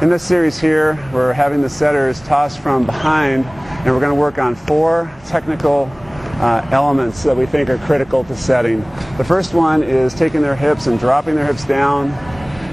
In this series here, we're having the setters toss from behind, and we're going to work on four technical uh, elements that we think are critical to setting. The first one is taking their hips and dropping their hips down,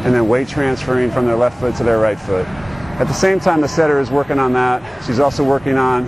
and then weight transferring from their left foot to their right foot. At the same time, the setter is working on that. She's also working on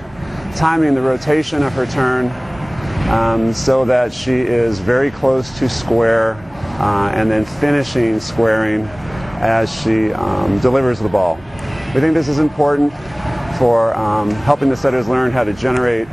timing the rotation of her turn um, so that she is very close to square uh, and then finishing squaring as she um, delivers the ball. We think this is important for um, helping the setters learn how to generate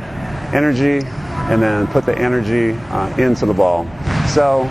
energy and then put the energy uh, into the ball. So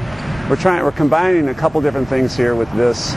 we're trying, we're combining a couple different things here with this,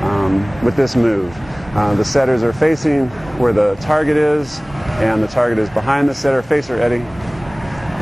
um, with this move. Uh, the setters are facing where the target is, and the target is behind the setter. Face her, Eddie.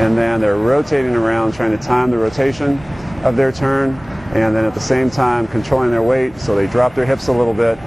And then they're rotating around, trying to time the rotation of their turn and then at the same time controlling their weight so they drop their hips a little bit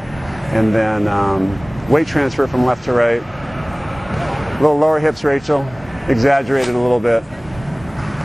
and then um, weight transfer from left to right. A little lower hips, Rachel. Exaggerate it a little bit.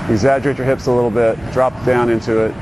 Exaggerate your hips a little bit. Drop down into it.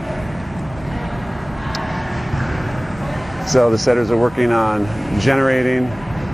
So the setters are working on generating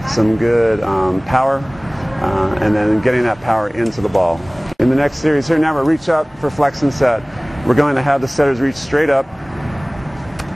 some good um, power uh, and then getting that power into the ball. In the next series here, now we'll reach up for flex and set. We're going to have the setters reach straight up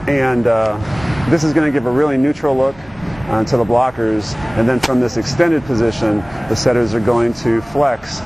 and uh, this is going to give a really neutral look uh, to the blockers and then from this extended position the setters are going to flex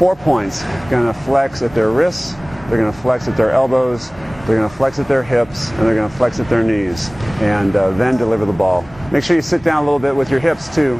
four points. Going to flex at their wrists, they're going to flex at their elbows, they're going to flex at their hips, and they're going to flex at their knees and uh, then deliver the ball. Make sure you sit down a little bit with your hips too.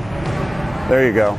There you go.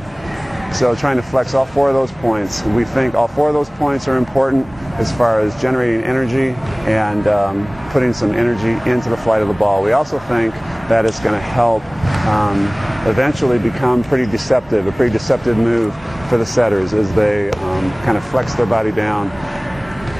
So trying to flex all four of those points. We think all four of those points are important as far as generating energy and um, putting some energy into the flight of the ball. We also think that it's going to help um, eventually become pretty deceptive, a pretty deceptive move for the setters as they um, kind of flex their body down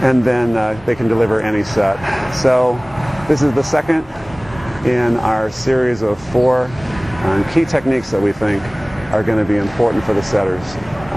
and then uh, they can deliver any set. So this is the second in our series of four um, key techniques that we think are going to be important for the setters.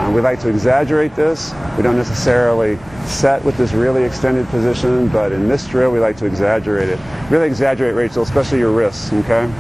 Uh, we like to exaggerate this. We don't necessarily set with this really extended position, but in this drill we like to exaggerate it. Really exaggerate, Rachel, especially your wrists, okay?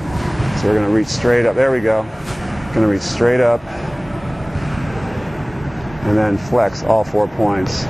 So we're going to reach straight up. There we go. Going to reach straight up and then flex all four points.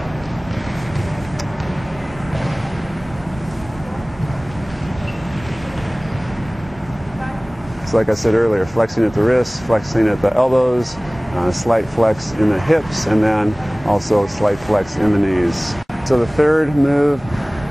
Like I said earlier, flexing at the wrists, flexing at the elbows, uh, slight flex in the hips, and then also slight flex in the knees. So the third move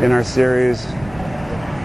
in our series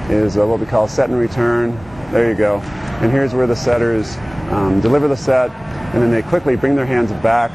is uh, what we call set and return. There you go. And here's where the setters um, deliver the set, and then they quickly bring their hands back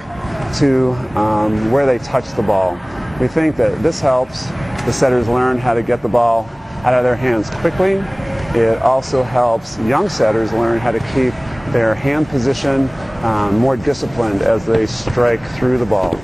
to um, where they touch the ball. We think that this helps the setters learn how to get the ball out of their hands quickly it also helps young setters learn how to keep their hand position um, more disciplined as they strike through the ball.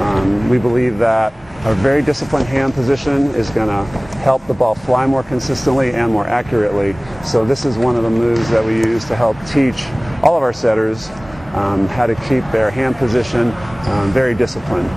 Um, we believe that a very disciplined hand position is going to help the ball fly more consistently and more accurately. So this is one of the moves that we use to help teach all of our setters um, how to keep their hand position um, very disciplined.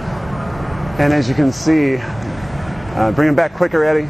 And as you can see, uh, bring them back quicker, Eddie.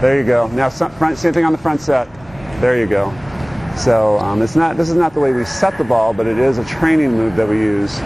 There you go. Now front, same thing on the front set. There you go. So um, it's not, this is not the way we set the ball, but it is a training move that we use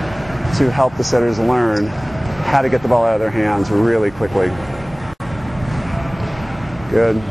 to help the setters learn how to get the ball out of their hands really quickly. Good.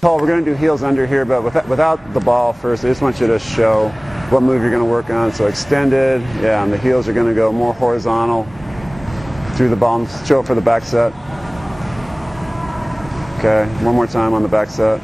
Cole, we're going to do heels under here, but without, without the ball first, I just want you to show what move you're going to work on. So extended, yeah, and the heels are going to go more horizontal through the ball. Show it for the back set. Okay, one more time on the back set.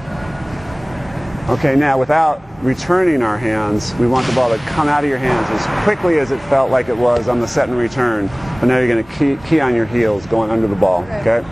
Okay, now without returning our hands, we want the ball to come out of your hands as quickly as it felt like it was on the set and return. But now you're going to key, key on your heels going under the ball, okay?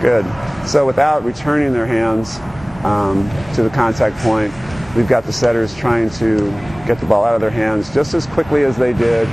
Good. So without returning their hands um, to the contact point, We've got the setters trying to get the ball out of their hands just as quickly as they did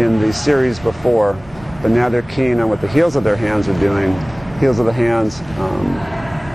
in the series before, but now they're keen on what the heels of their hands are doing. Heels of the hands um,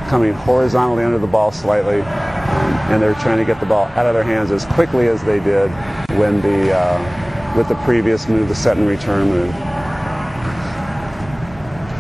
coming horizontally under the ball slightly, um, and they're trying to get the ball out of their hands as quickly as they did when the uh, with the previous move, the set and return move.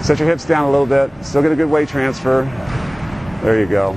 Set your hips down a little bit. Still get a good weight transfer. There you go.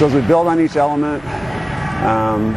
So as we build on each element, um,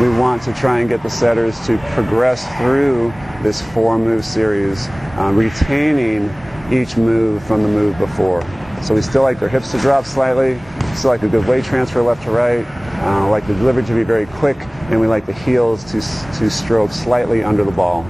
we want to try and get the setters to progress through this four move series, uh, retaining each move from the move before. So we still like their hips to drop slightly, still like a good weight transfer left to right, uh, like the delivery to be very quick, and we like the heels to, to stroke slightly under the ball.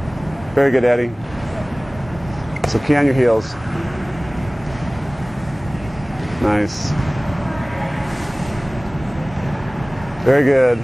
Very good, Eddie. So key on your heels. Nice. Very good.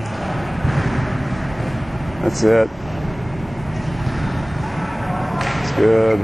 That's it. It's good.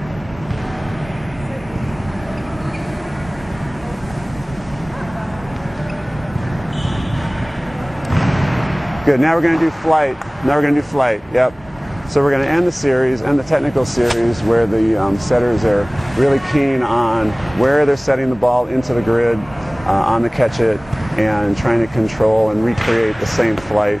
Good. Now we're going to do flight. Now we're going to do flight. Yep. So we're going to end the series, end the technical series, where the um, setters are really keen on where they're setting the ball into the grid, uh, on the catch it, and trying to control and recreate the same flight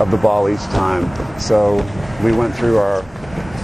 of the ball each time. So we went through our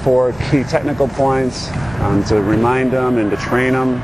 four key technical points um, to remind them and to train them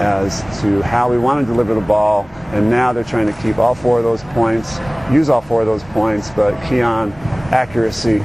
as to how we want to deliver the ball. And now they're trying to keep all four of those points, use all four of those points, but key on accuracy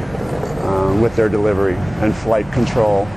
with their delivery and flight control.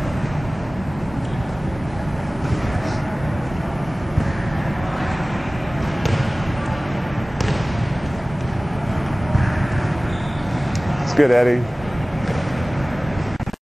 It's good, Eddie.